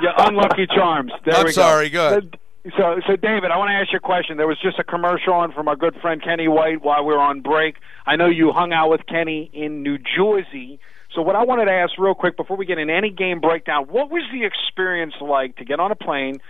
yeah, unlucky charms. There I'm we sorry, go ahead. So, so David, I want to ask you a question. There was just a commercial on from our good friend Kenny White while we were on break. I know you hung out with Kenny in New Jersey. So, what I wanted to ask real quick before we get in any game breakdown, what was the experience like to get on a plane,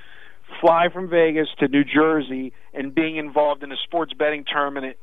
fly from Vegas to New Jersey, and being involved in a sports betting tournament?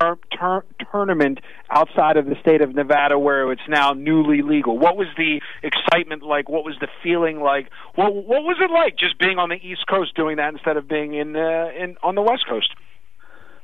Ter- ter- tournament outside of the state of Nevada where it's now newly legal. What was the excitement like? What was the feeling like? What what was it like just being on the East Coast doing that instead of being in uh, in on the West Coast?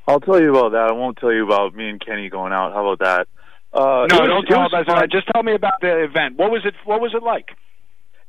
I'll tell you about that. I won't tell you about me and Kenny going out. How about that? Uh, no, was- don't tell about that. Just tell me about the event. What was it? What was it like?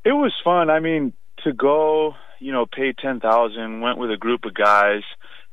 It was fun. I mean, to go, you know, pay ten thousand, went with a group of guys,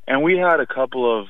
and we had a couple of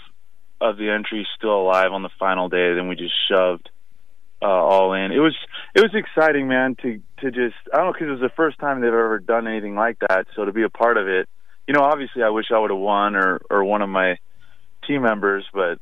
of the entries still alive on the final day. Then we just shoved uh, all in. It was it was exciting, man. To to just I don't know because it was the first time they've ever done anything like that. So to be a part of it, you know, obviously I wish I would have won or or one of my team members, but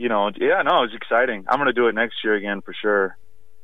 you know, yeah, no, it was exciting. I'm gonna do it next year again for sure.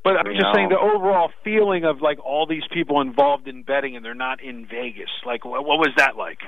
But I'm You just know. saying the overall feeling of like all these people involved in betting and they're not in Vegas. Like, what, what was that like?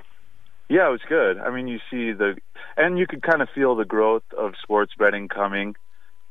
Yeah, it was good. I mean, you see the, and you could kind of feel the growth of sports betting coming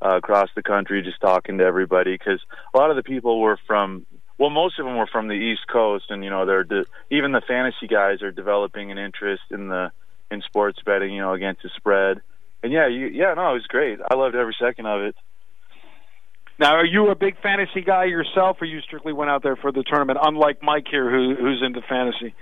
uh, across the country. Just talking to everybody, because a lot of the people were from, well, most of them were from the East Coast, and you know, they're de- even the fantasy guys are developing an interest in the in sports betting. You know, against the spread. And yeah, you, yeah, no, it was great. I loved every second of it. Now, are you a big fantasy guy yourself, or you strictly went out there for the tournament? Unlike Mike here, who who's into fantasy.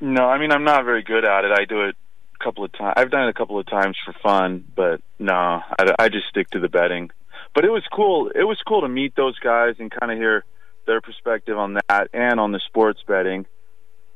No, I mean, I'm not very good at it. I do it a couple of times. I've done it a couple of times for fun, but no, I, I just stick to the betting. But it was cool. It was cool to meet those guys and kind of hear their perspective on that and on the sports betting.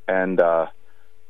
And uh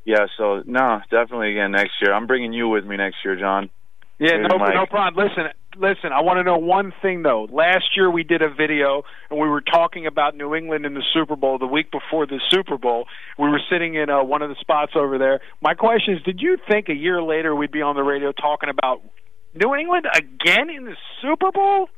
yeah, so no, definitely again next year. I'm bringing you with me next year, John. Yeah, Maybe no, Mike. no problem. Listen, listen, I want to know one thing though. Last year we did a video and we were talking about New England in the Super Bowl the week before the Super Bowl. We were sitting in uh, one of the spots over there. My question is, did you think a year later we'd be on the radio talking about New England again in the Super Bowl?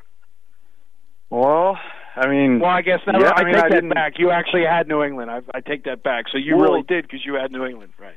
Well, I mean, well, I guess that, yeah, I, I mean, take I that back. You actually had New England. I, I take that back. So you Well- really did because you had New England, right?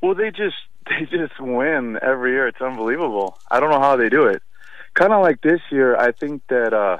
Well, they just they just win every year. It's unbelievable. I don't know how they do it. Kind of like this year, I think that uh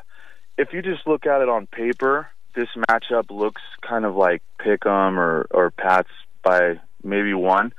if you just look at it on paper, this matchup looks kind of like Pick'em or or Pats by maybe one.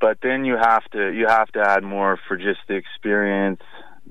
But then you have to you have to add more for just the experience.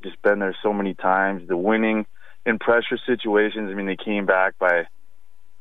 Just been there so many times. The winning in pressure situations. I mean, they came back by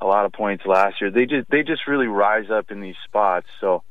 a lot of points last year. They just they just really rise up in these spots. So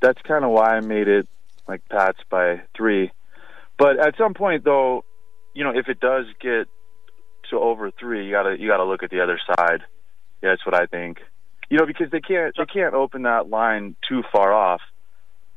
that's kind of why I made it like Pats by three. But at some point, though, you know, if it does get to over three, you gotta you gotta look at the other side. Yeah, that's what I think. You know, because they can't they can't open that line too far off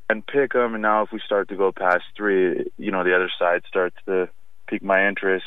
and pick them. And now, if we start to go past three, you know, the other side starts to pique my interest.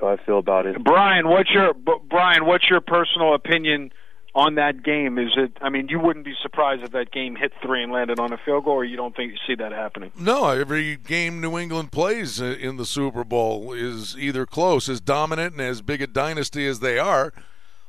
So I feel about it. Brian, what's your B- Brian? What's your personal opinion on that game? Is it? I mean, you wouldn't be surprised if that game hit three and landed on a field goal, or you don't think you see that happening? No, every game New England plays uh, in the Super Bowl is either close, as dominant and as big a dynasty as they are.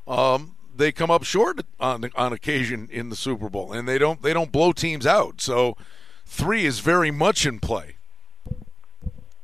Um, they come up short on on occasion in the Super Bowl, and they don't they don't blow teams out. So three is very much in play.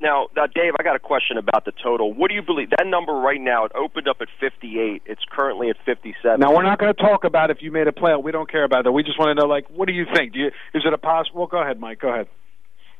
Now, now, Dave, I got a question about the total. What do you believe? That number right now, it opened up at 58. It's currently at 57. Now we're not going to talk about if you made a play. We don't care about that. We just want to know, like, what do you think? Do you, is it a possible? Go ahead, Mike. Go ahead.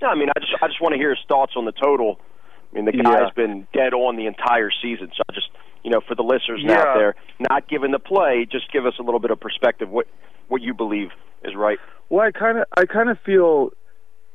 Yeah, I mean, I just I just want to hear his thoughts on the total. I mean, the Yeah. guy's been dead on the entire season. So I just, you know, for the listeners Yeah. out there, not giving the play, just give us a little bit of perspective. What what you believe is right? Well, I kind of I kind of feel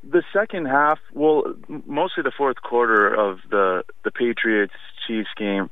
the second half, well, mostly the fourth quarter of the the Patriots Chiefs game.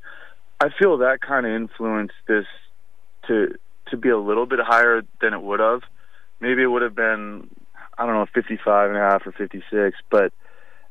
I feel that kind of influenced this to to be a little bit higher than it would have. Maybe it would have been I don't know 55 and a half or 56, but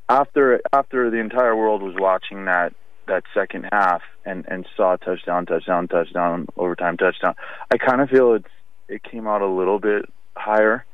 after after the entire world was watching that that second half and and saw touchdown touchdown touchdown overtime touchdown, I kind of feel it's it came out a little bit higher.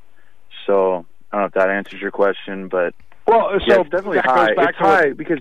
So I don't know if that answers your question, but Well, yeah, so it's definitely high. back It's high because,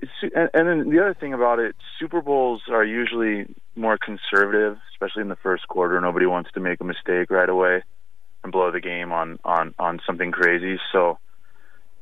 it's, and, and then the other thing about it, Super Bowls are usually more conservative, especially in the first quarter. Nobody wants to make a mistake right away and blow the game on on on something crazy. So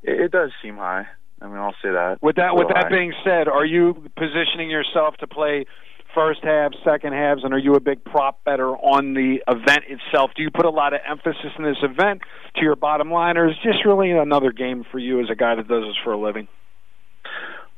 it, it does seem high. I mean, I'll say that. With that, with little that high. being said, are you positioning yourself to play first halves, second halves, and are you a big prop bettor on the event itself? Do you put a lot of emphasis in this event to your bottom line, or is it just really another game for you as a guy that does this for a living?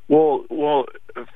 Well, well,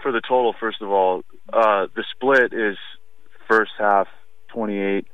for the total, first of all, uh, the split is first half 28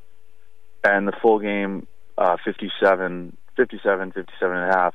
and the full game uh, 57, 57, 57 and a half.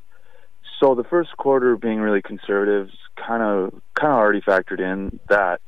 So the first quarter being really conservative, kind of kind of already factored in that.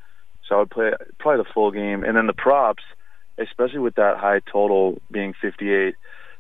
So I would play probably the full game, and then the props, especially with that high total being 58.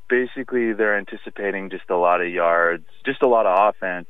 Basically, they're anticipating just a lot of yards, just a lot of offense.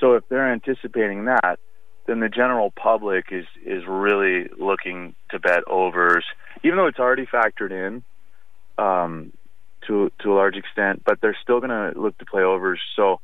So if they're anticipating that, then the general public is is really looking to bet overs, even though it's already factored in um, to to a large extent. But they're still going to look to play overs. So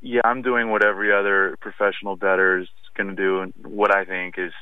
yeah, I'm doing what every other professional bettor is going to do, and what I think is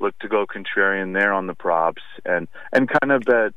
look to go contrarian there on the props and and kind of bet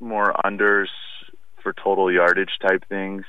more unders for total yardage type things.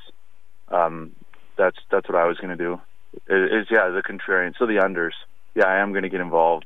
Um, that's that's what I was going to do. Is, is yeah the contrarian, so the unders. Yeah, I am going to get involved,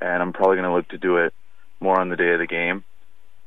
and I'm probably going to look to do it more on the day of the game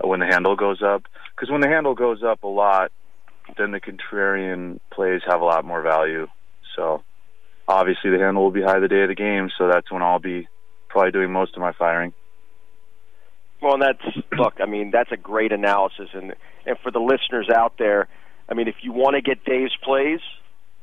when the handle goes up. Because when the handle goes up a lot, then the contrarian plays have a lot more value. So obviously the handle will be high the day of the game, so that's when I'll be probably doing most of my firing. Well, and that's look. I mean, that's a great analysis, and and for the listeners out there, I mean, if you want to get Dave's plays,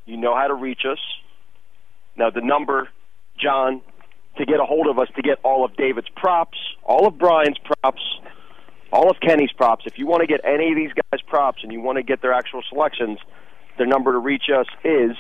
you know how to reach us. Now, the number, John, to get a hold of us to get all of David's props, all of Brian's props, all of Kenny's props. If you want to get any of these guys' props and you want to get their actual selections, their number to reach us is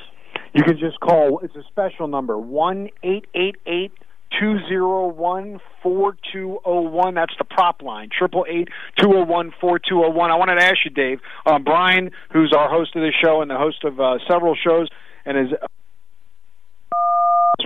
You can just call. It's a special number one eight eight eight two zero one four two zero one. That's the prop line. Triple eight two zero one four two zero one. I wanted to ask you, Dave. Um, Brian, who's our host of this show and the host of uh, several shows, and is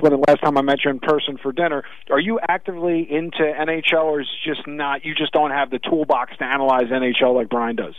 when the last time I met you in person for dinner. Are you actively into NHL, or is just not? You just don't have the toolbox to analyze NHL like Brian does.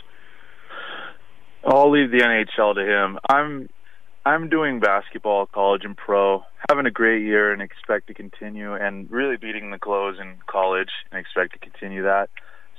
I'll leave the NHL to him. I'm I'm doing basketball, college and pro, having a great year and expect to continue, and really beating the close in college and expect to continue that.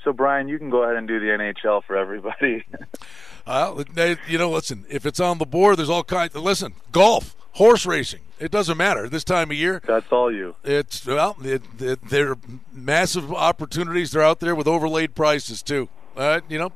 So, Brian, you can go ahead and do the NHL for everybody. uh, you know, listen, if it's on the board, there's all kinds. Listen, golf, horse racing, it doesn't matter this time of year. That's all you. It's well, it, it, they're massive opportunities. They're out there with overlaid prices too. Uh, you know,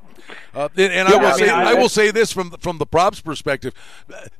uh, and, and yeah, I will I mean, say I, I, will say this from from the props perspective,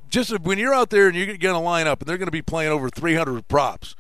just when you're out there and you're going to line up and they're going to be playing over 300 props,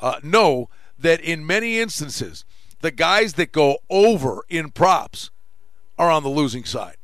uh, know that in many instances the guys that go over in props are on the losing side.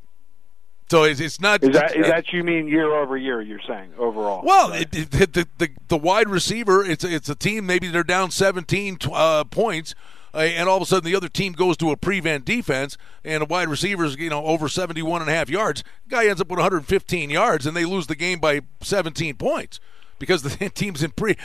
So it's, it's not. Is that, is that you mean year over year? You're saying overall? Well, it, it, the, the the wide receiver. It's it's a team. Maybe they're down 17 uh, points, and all of a sudden the other team goes to a prevent defense, and a wide receiver is you know over 71 and a half yards. Guy ends up with 115 yards, and they lose the game by 17 points because the teams in pre.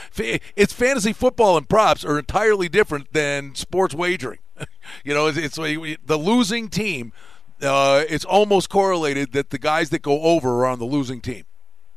It's fantasy football and props are entirely different than sports wagering. you know, it's, it's the losing team uh, it's almost correlated that the guys that go over are on the losing team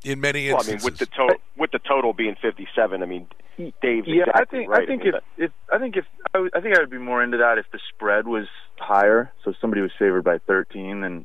in many well, instances. I mean, with the total, with the total being fifty-seven, I mean, Dave's yeah. Exactly I think right. I think if, if I think if I, w- I think I would be more into that if the spread was higher. So if somebody was favored by thirteen, then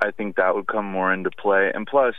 I think that would come more into play. And plus,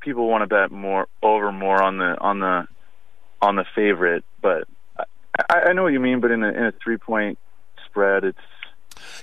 people want to bet more over more on the on the on the favorite. But I, I know what you mean. But in a in a three point spread, it's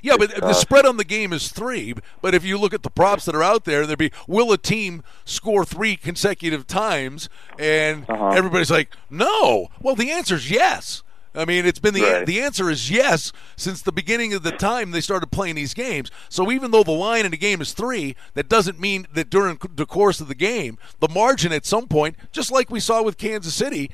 yeah, but the spread on the game is three. But if you look at the props that are out there, there'd be will a team score three consecutive times? And uh-huh. everybody's like, no. Well, the answer is yes. I mean, it's been the right. the answer is yes since the beginning of the time they started playing these games. So even though the line in the game is three, that doesn't mean that during the course of the game, the margin at some point, just like we saw with Kansas City,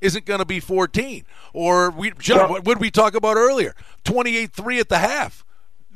isn't going to be 14. Or we, John, what did we talk about earlier? 28-3 at the half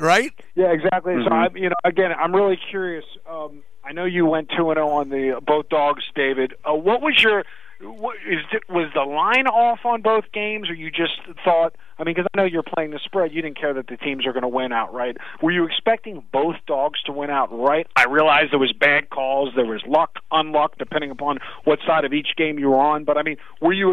right? Yeah, exactly. Mm-hmm. So I'm, you know, again, I'm really curious. Um, I know you went two and zero oh on the both dogs, David. Uh, what was your what, is was the line off on both games, or you just thought? I mean, because I know you're playing the spread, you didn't care that the teams are going to win outright. Were you expecting both dogs to win outright? I realize there was bad calls, there was luck, unluck, depending upon what side of each game you were on. But I mean, were you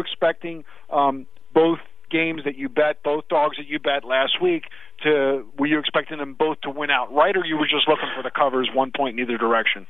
expecting um, both games that you bet, both dogs that you bet last week, to were you expecting them both to win outright, or you were just looking for the covers, one point in either direction?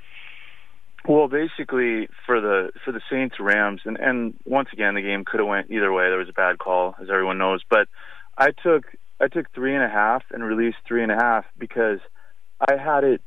Well, basically for the for the Saints Rams, and and once again the game could have went either way. There was a bad call, as everyone knows, but I took I took three and a half and released three and a half because I had it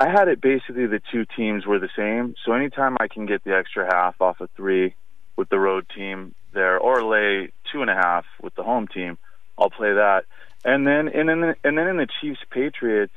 I had it basically the two teams were the same. So anytime I can get the extra half off of three with the road team there, or lay two and a half with the home team, I'll play that. And then and then and then in the Chiefs Patriots,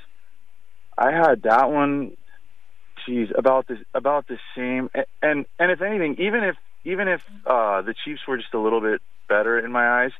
I had that one. Geez, about the about the same. And and if anything, even if even if uh, the Chiefs were just a little bit better in my eyes,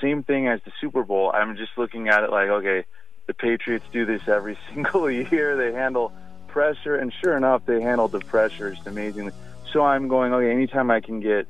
same thing as the Super Bowl. I'm just looking at it like, okay, the Patriots do this every single year. They handle pressure, and sure enough, they handled the pressure just amazingly. So I'm going, okay, anytime I can get,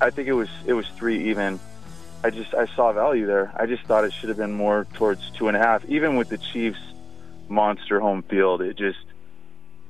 I think it was it was three even. I just I saw value there. I just thought it should have been more towards two and a half. Even with the Chiefs monster home field, it just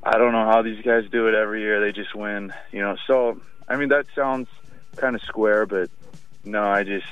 I don't know how these guys do it every year. They just win, you know. So I mean that sounds kind of square, but no, I just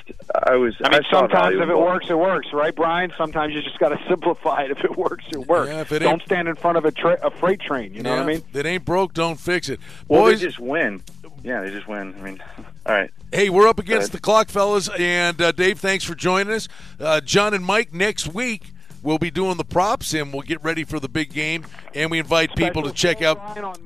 I was. I mean, I sometimes if it works, it works, right, Brian? Sometimes you just got to simplify it. If it works, it works. Yeah, if it don't stand in front of a, tra- a freight train. You know yeah, what I mean? If it ain't broke, don't fix it. Well, Boys, they just win. Yeah, they just win. I mean, all right. Hey, we're up against the clock, fellas, and uh, Dave, thanks for joining us. Uh, John and Mike next week. We'll be doing the props and we'll get ready for the big game. And we invite special people to check out on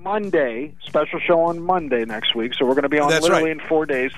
Monday. Special show on Monday next week. So we're going to be on That's literally right. in four days.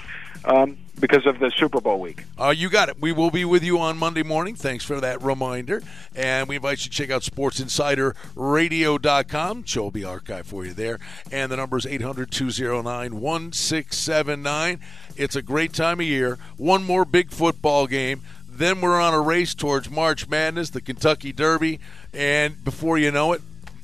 um, because of the Super Bowl week. Uh, you got it. We will be with you on Monday morning. Thanks for that reminder. And we invite you to check out SportsInsiderRadio.com. Show will be archived for you there. And the number is 800 209 1679. It's a great time of year. One more big football game. Then we're on a race towards March Madness, the Kentucky Derby. And before you know it,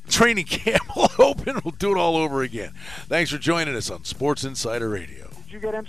training camp will open. We'll do it all over again. Thanks for joining us on Sports Insider Radio. Did you get him?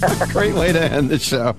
Great way to end the show.